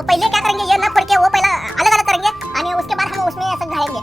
पहले क्या करेंगे? ये ना फोड़ के वो पहला अलग अलग करेंगे आणि उसके बाद हम उसमें ऐसा घालेंगे.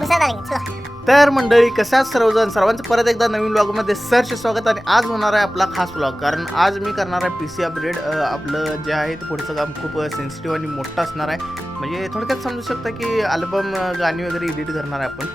घुसा डालेंगे चलो. तर मंडळी कशात सर्वजण? सर्वांचं परत एकदा नवीन ब्लॉगमध्ये सरचे स्वागत आणि आज होणार आहे आपला खास ब्लॉग कारण आज मी करणार आहे पी सी अपग्रेड आपलं जे आहे ते पुढचं काम खूप सेन्सिटिव्ह आणि मोठं असणार आहे. म्हणजे थोडक्यात समजू शकता की अल्बम गाणी वगैरे एडिट करणार आहे आपण.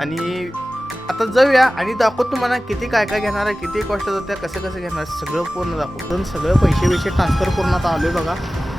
आणि आता जाऊया आणि दाखवतो तुम्हाला किती काय काय घेणार आहे किती कॉस्ट जाते कसं कसं घेणार सगळं पूर्ण दाखवतो. पण सगळं पैसे पैसे ट्रान्सफर करून आता आलो बघा.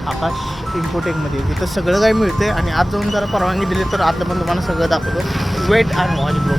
आकाश इन्फोटेकमध्ये तिथं सगळं काही मिळते आणि आज जाऊन जरा परवानगी दिली तर आतलं पण तुम्हाला सगळं दाखवतो. वेट अँड वॉच ब्रो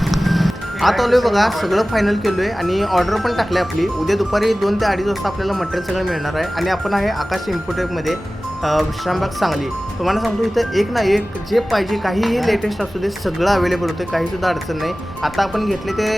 आत आहे बघा सगळं फायनल केलो आहे आणि ऑर्डर पण टाकली आपली. उद्या दुपारी दोन ते अडीच वाजता आपल्याला मटेरियल सगळं मिळणार आहे. आणि आपण आहे आकाश इन्फोटेकमध्ये विश्रामबाग सांगली. तुम्हाला सांगतो इथं एक ना एक जे पाहिजे काहीही लेटेस्ट असू दे सगळं अवेलेबल होतं काहीसुद्धा अडचण नाही. आता आपण घेतले ते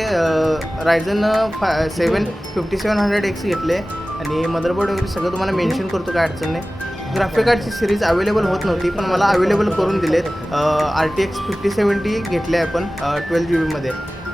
Ryzen five seven fifty seven hundred X घेतले. आणि मदरबोर्ड वगैरे सगळं तुम्हाला मेन्शन करतो काय अडचण नाही. ग्राफिक कार्डची सिरीज अवेलेबल होत नव्हती पण मला अवेलेबल करून दिलेत. R T X fifty seventy घेतले आहे आपण ट्वेल्व जी बीमध्ये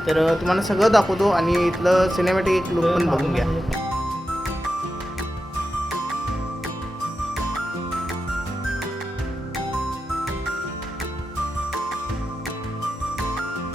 तर तुम्हाला सगळं दाखवतो आणि इथलं सिनेमॅटिक एक लुक पण बघून घ्या.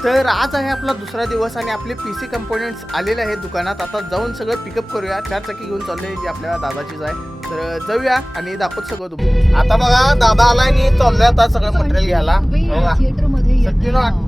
तर आज आहे आपला दुसरा दिवस आणि आपले पी सी कंपोनेंट्स आलेले आहेत दुकानात. आता जाऊन सगळं पिकअप करूया. चार चाकी घेऊन चाललोय जी आपल्या दादाचीच आहे. तर जाऊया आणि दाखवत सगळं तुम्ही आता बघा दादा आला आणि चाललोय आता सगळं मटेरियल घ्यायला.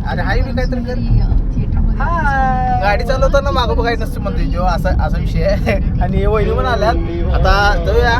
अरे हाय मी काहीतरी कर. गाडी चालवताना मागं बघायचं नसतं म्हणते जो असा असा विषय आहे. आणि वहिनी पण आल्यात. आता जाऊया.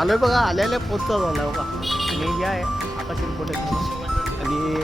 आलोय बघा आल्या आल्या पोचता झाला बघा. आणि हे आहे आकाश इम्पोर्टेड आणि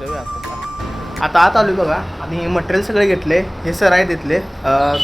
जाऊया आता. आता आत आलोय बघा. आणि मटेरियल सगळे घेतले. हे सर आहेत तिथले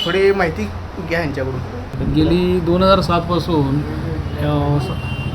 थोडी माहिती घ्या यांच्याकडून गेली दोन हजार सातपासून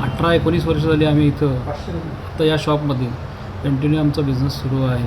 अठरा एकोणीस वर्ष झाली आम्ही इथं. आता या शॉपमध्ये कंटिन्यू आमचा बिझनेस सुरू आहे.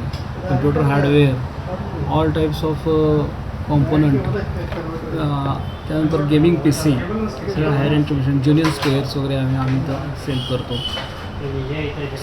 Computer hardware all types of component त्यानंतर गेमिंग पी सी सगळं हायर एज्युकेशन ज्युनियर स्टेअर्स वगैरे आम्ही आम्ही इथं सेल करतो.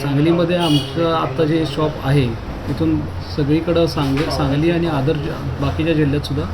सांगलीमध्ये आमचं आत्ता जे शॉप आहे तिथून सगळीकडं सांग सांगली आणि आदर बाकीच्या जिल्ह्यातसुद्धा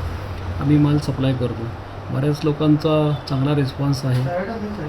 आम्ही माल सप्लाय करतो. बऱ्याच लोकांचा चांगला रिस्पॉन्स आहे.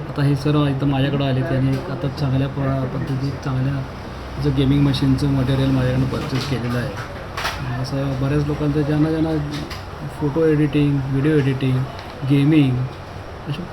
आता हे सर एकदम माझ्याकडं आले त्यांनी आता चांगल्या प पद्धतीत चांगल्या जो गेमिंग मशीनचं मटेरियल माझ्याकडनं परचेस केलेलं आहे. असं बऱ्याच लोकांचं ज्यांना ज्यांना photo editing video editing gaming असे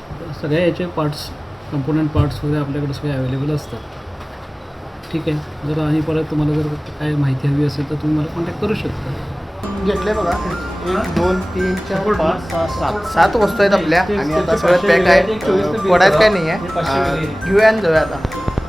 सगळ्या याचे पार्ट्स कंपोनंट पार्ट्स वगैरे आपल्याकडे सगळे अवेलेबल असतात. ठीक आहे. जर आणि परत तुम्हाला जर काय माहिती हवी असेल तर तुम्ही मला कॉन्टॅक्ट करू शकता. घेतले बघा. एक दोन तीन चार पाच सहा सात. सात वस्तू आहेत आपल्या आणि आता सगळं पॅक आहे. अं, फोडायचं काय नाही आहे घेऊया आणि जाऊया आता.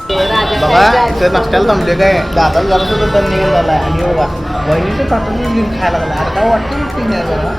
बघा इथं नाश्त्याला थांबले काय? दादा जरा सुद्धा दम निघून झाला. आहे आणि बघा वहिनीचं ताटून घेऊन खायला लागला. अरे काय वाटतं की नाही जरा.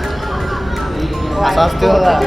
असं असते. बघा.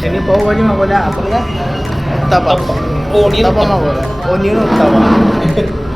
त्यांनी पावभाजी मागवल्या. आपण काय? उत्तापा उत्तापा मागवला. ओनियन उत्तापा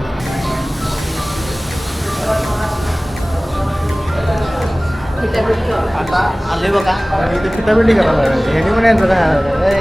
आले बघा. इथे करायला लागले. ह्याने पण यांचं काय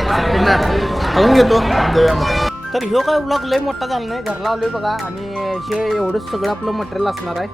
खाऊन घेतो. तर ह्यो काय ब्लॉग लय मोठा झाला नाही घरला आलोय बघा. आणि हे एवढंच सगळं आपलं मटेरियल असणार आहे.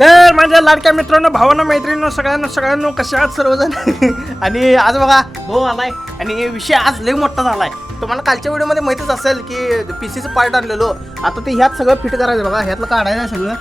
तर माझ्या लाडक्या मित्रांनो भावांना मैत्रिणींनो सगळ्यांना सगळ्यांना कसे आहात सर्वजण? आणि आज बघा भाऊ आलाय. आणि विषय आज लय मोठा झालाय. तुम्हाला कालच्या व्हिडिओमध्ये माहितीच असेल की पी सीचं पार्ट आणलेलो. आता ते ह्यात सगळं फिट करायचं बघा. ह्यातलं काढायचं सगळं.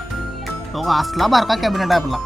बघा असला बारका कॅबिनेट आहे आपला.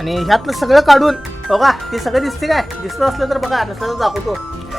आणि ह्यातलं सगळं काढून बघा ते सगळं दिसते काय? दिसत असलं तर बघा नसलं तर दाखवतो.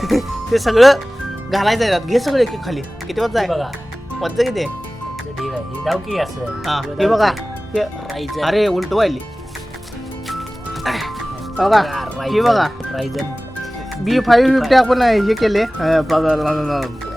ते सगळं घालायचं आहे त्यात. घे सगळे की खाली. किती वाजता बघा. वाजता किती आहे? ठीक आहे. हे जाऊ की असं. हा हे बघा. हे रायझन अरे उलट व्हायली. बघा हे बघा. रायझन बी फाईव्ह फिफ्टी आपण हे केले.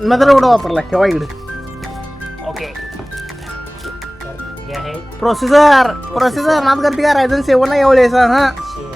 नजर एवढं वापरला ठेवा इकडे. ओके. हे प्रोसेसर प्रोसेसर नाद करते का? रायझन सेवन आहे एवढे हा. हे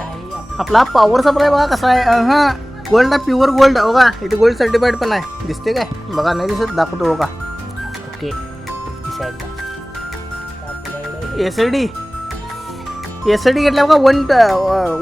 आहे. आपलं पॉवर सप्लाय बघा कसा आहे. हा गोल्ड आहे प्युअर गोल्ड बघा इथे गोल्ड सर्टिफाईड पण आहे. दिसते काय? बघा नाही दिसत. दाखवतो बघा. Okay. S D S D घेतल्या बघा वन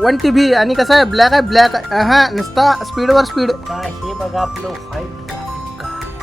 वन टी व्ही आणि कसं आहे? ब्लॅक आहे ब्लॅक हा नुसता स्पीडवर स्पीड हे बघा आपलं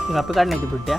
ग्राफिक कार्ड नाही ती बुट्ट्या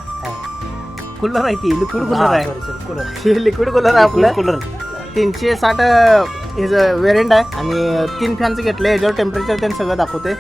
कूलर आहे ती. लिक्विड कूलर आहे. कूलर हे लिक्विड कूलर आहे आपलं. कूलर तीनशे साठ ह्याचं वेरियंट आहे. आणि तीन फॅनचं घेतलं ह्याच्यावर टेम्परेचर त्यांनी सगळं दाखवते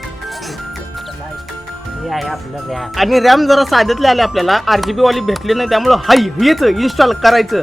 हे आहे आपलं रॅम आणि रॅम जरा साध्यातले आले आपल्याला. आर जी बी वाली भेटली नाही त्यामुळं हाय हेच इन्स्टॉल करायचं.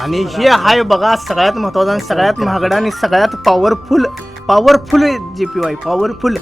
आणि हे आहे बघा सगळ्यात महत्वाचं आणि सगळ्यात महागडा आणि सगळ्यात powerful powerful G P Y powerful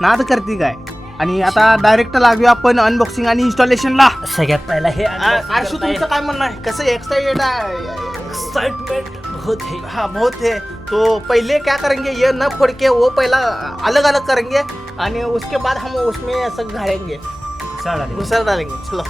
नाद करते काय? आणि आता डायरेक्ट लागूया आपण अनबॉक्सिंग आणि इन्स्टॉलेशनला सगळ्यात पहिला हे आरशू तुमचं काय म्हणणं आहे? कसं एक्साइटेड एक्साइटमेंट बहुत है. हाँ बहुत है. तो पहले क्या करेंगे? ये न फोड़ के वो पहला अलग अलग करेंगे आणि उसके बाद हम उसमें असं घालेंगे. घुसाळ डालेंगे चलो.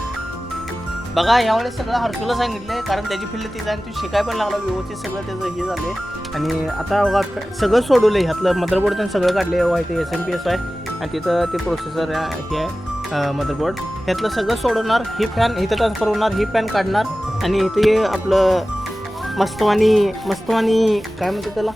बघा यावेळेस सगळं हर्षूला सांगितलंय कारण त्याची फिल्ड तीच आहे आणि तू शिकाय पण लागला व्यवस्थित सगळं त्याचं हे झाले आणि आता बघा सगळं सोडवलं ह्यातलं मदरबोर्ड त्यांनी सगळं काढले आहे ते एस एम पी एस आहे आणि तिथं ते प्रोसेसर हे आहे मदरबोर्ड ह्यातलं सगळं सोडवणार ही फॅन इथं ट्रान्सफर होणार ही फॅन काढणार आणि इथे आपलं मस्तवानी मस्तवानी काय म्हणते त्याला?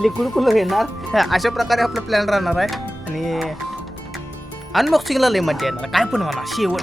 लिक्विड कूलर येणार. अशा प्रकारे आपलं प्लॅन राहणार आहे. आणि अनबॉक्सिंगला लय मजा येणार. काय पण म्हणा शेवट.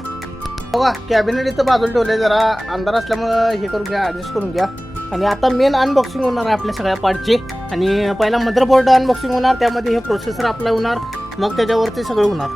बघा कॅबिनेट इथं बाजूला ठेवले जरा. अंधार असल्यामुळं हे करून घ्या ॲडजस्ट करून घ्या. आणि आता मेन अनबॉक्सिंग होणार आहे आपल्या सगळ्या पार्टचे आणि पहिला मदरबोर्ड अनबॉक्सिंग होणार त्यामध्ये हे प्रोसेसर अप्लाय होणार. मग त्याच्यावरती सगळं होणार.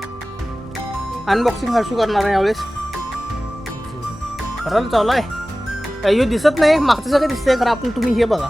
अनबॉक्सिंग हर्षू करणार आहे यावेळेस. करायला चालू आहे हे दिसत नाही मागचं सगळं दिसतंय खरं आपण तुम्ही हे बघा.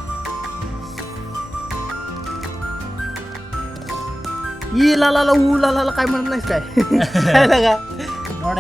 ई ला ला ला ऊ ला ला काय म्हणत नाहीस काय?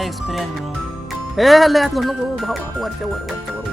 एक्सपिरियन्स ब्रो ए लय आत नको भावा वरच्या वर वरच्या वर.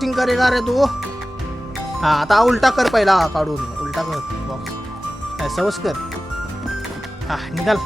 टिंग करेगा रे तू. हा आता उलटा कर पहिला हा काढून उलटा कर बॉक्स सवस कर. हा निकाल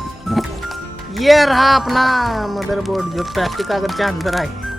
ये रहा अपना मदरबोर्ड जो प्लास्टिक कागदच्या अंदर आहे.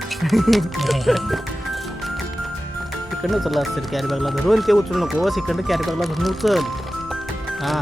तिकडनं उचलला असेल कॅरी बॅगला धरून ते उचलू नको. इकडनं कॅरी बॅगला धरून उचल. हा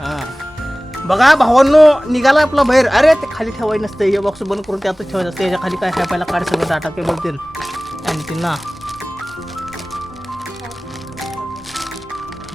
हा. बघा भावांनो निघाला आपला बाहेर. अरे ते खाली ठेवायचं नसतं. हे बॉक्स बंद करून त्यातच ठेवायचं असतं. याच्या खाली काय काय काढ सगळं डाटा केबल ते आणि ना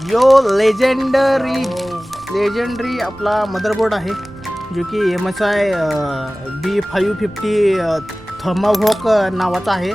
यो लेजेंडरी लेजेंडरी आपला मदरबोर्ड आहे जो की M S I B five fifty Tomahawk नावाचा आहे.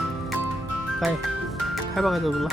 काय? काय बघायचं तुला?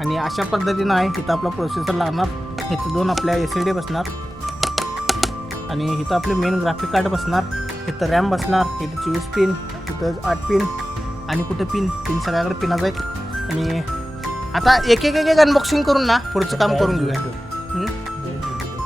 आणि अशा पद्धतीनं आहे इथं आपला प्रोसेसर लागणार. इथं दोन आपल्या एस डी बसणार. आणि इथं आपले मेन ग्राफिक कार्ड बसणार. इथं रॅम बसणार इथं चोवीस पिन इथं आठ पिन आणि कुठं पिन पिन सगळ्याकडे पिनाच आहेत. आणि आता एक एक एक अनबॉक्सिंग करून ना पुढचं काम करून घेऊया?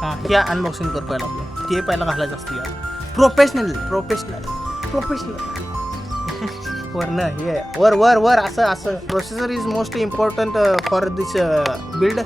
हां हे अनबॉक्सिंग कर पहिला. आपलं ते पहिला घालायचं असतं प्रोफेशनल प्रोफेशनल प्रोफेशनल वर न हे. वर वर वर. असं असं. Processor is most important for this build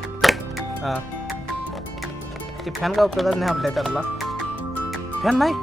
हां. ते फॅन काय उपयोगात नाही आपल्या त्याला फॅन नाही?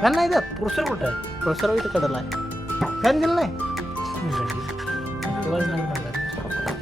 फॅन नाही त्यात? प्रोसेसर कुठं आहे? प्रोसेसर इथं कडला आहे फॅन दिलं नाही?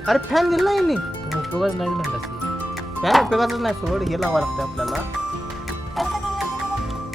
अरे फॅन दिलं नाही उपयोगच नाही म्हणतात फॅन उपयोगाचं नाही सोड. हे लावा लागतं आपल्याला.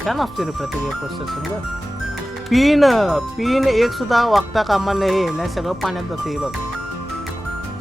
फॅन असतो रे प्रत्येक प्रोसेसर पिन पिन एक सुद्धा वागता कामा नये. नाही सगळं पाण्यात जाते हे बघ.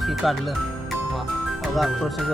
हे काढलं. बघा प्रोसेसर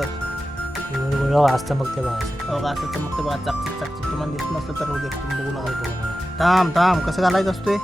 असतं मग ते बघायचं. बघा असं चमकते बघा चाकचिक चाकचिक तुम्हाला दिसत नसतं तर उद्या तुम्ही बघू नका. थांब थांब कसं घालायचं असतोय?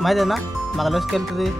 माहिती आहे ना? मागलाच केलं तर ते.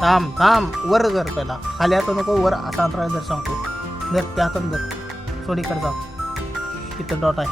थांब थांब वर कर पहिला. खाली आता नको वर असा अंतराळ जर सांगतो. जर त्या जर सोडीकडे जा. इथं डॉट आहे.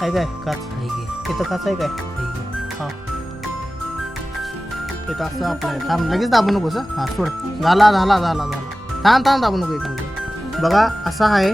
आहे काय? काच. आहे की. इथं काच आहे काय? आहे की. हां. इथं असं आपलं आहे. थांब लगेच दाबू नकोस हं? हां सोड. झाला झाला झाला झाला. थांब थांब दाबू नको इकडे बघा असा आहे.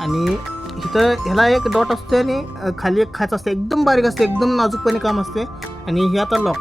आणि इथं ह्याला एक डॉट असते आणि अ, खाली एक खाच असते. एकदम बारीक असते. एकदम नाजूकपणे काम असते. आणि हे आता लॉक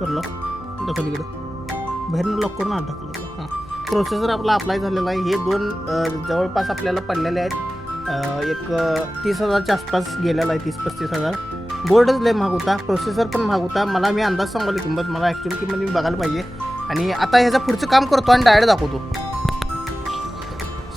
कर लॉक ढकल इकडे बाहेरनं लॉक करून आत ढकल हां प्रोसेसर आपला अप्लाय झालेला आहे. हे दोन जवळपास आपल्याला पडलेले आहेत. एक तीस हजारच्या आसपास गेलेला आहे तीस पस्तीस हजार. बोर्डच लय महाग होता. प्रोसेसर पण महाग होता. मला मी अंदाज सांगवली किंमत मला ॲक्च्युअली किंमत मी बघायला पाहिजे. आणि आता ह्याचं पुढचं काम करतो आणि डायरेक्ट दाखवतो.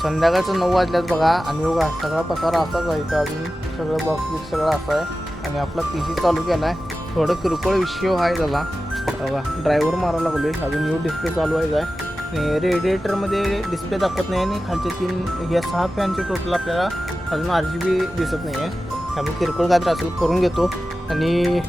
संध्याकाळचं नऊ वाजल्यात बघा. आणि बघा सगळा पसारा असाच जायचा अजून सगळं बॉक्स बिक्स सगळं असं आहे. आणि आपला पी सी चालू केला आहे थोडं किरकोळ विषय आहे त्याला. बघा ड्रायव्हर मारायला लागलो आहे अजून न्यू डिस्प्ले चालू आहे रेडिएटरमध्ये डिस्प्ले दाखवत नाही आणि खालचे तीन या सहा फॅनचे टोटल आपल्याला अजून आर जी बी दिसत नाही आहे त्यामुळे किरकोळ काय त्रास करून घेतो. आणि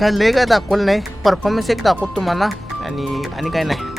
काय लय काय दाखवलं नाही. परफॉर्मन्स एक दाखवतो तुम्हाला. आणि आणि काय नाही.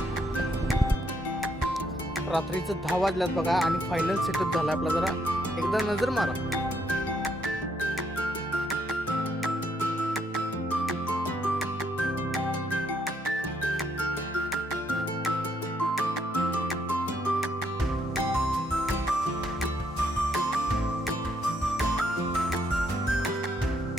रात्रीचं दहा वाजल्यात बघा आणि फायनल सेटअप झाला आपला जरा. एकदा नजर मारा.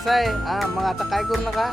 कसं आहे? हा मग आता काय करू नका?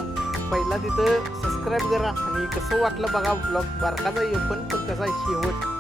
पहिला तिथं सबस्क्राईब करा आणि कसं वाटलं बघा ब्लॉग बारकाचा येऊ पण पण कसा आहे शेवट.